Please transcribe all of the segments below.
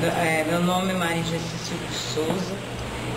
É, meu nome é Maria Cecília de Souza.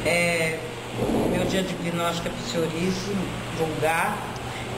É, meu diagnóstico é psoríase vulgar,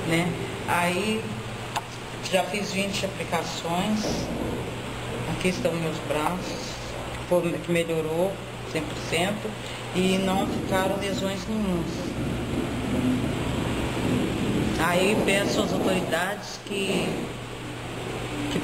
né? Aí já fiz 20 aplicações. Aqui estão meus braços, que melhorou 100% e não ficaram lesões nenhumas. Aí peço às autoridades que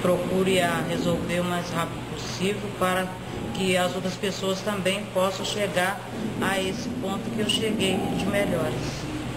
procure a resolver o mais rápido possível para que as outras pessoas também possam chegar a esse ponto que eu cheguei de melhores.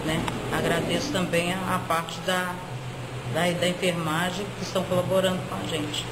Né? Agradeço também a, a parte da, da, da enfermagem que estão colaborando com a gente.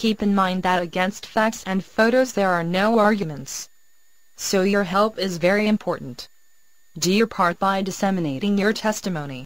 Keep in mind that against facts and photos there are no arguments. So your help is very important. Do your part by disseminating your testimony.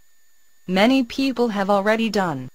Many people have already done.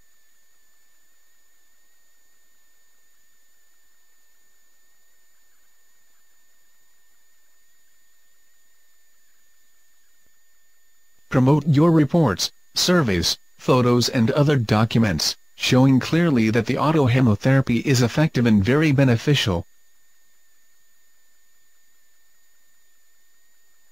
Promote your reports, surveys, photos and other documents showing clearly that the autohemotherapy is effective and very beneficial.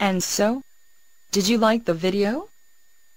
And so? Did you like the video?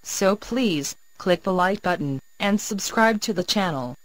So please, click the like button, and subscribe to the channel.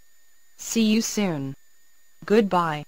See you soon. Goodbye.